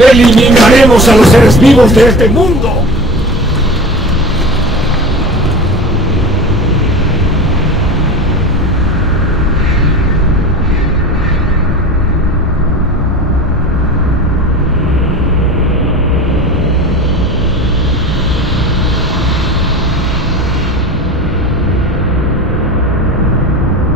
Eliminaremos a los seres vivos de este mundo.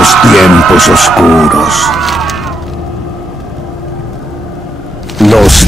Vivimos tiempos oscuros. Los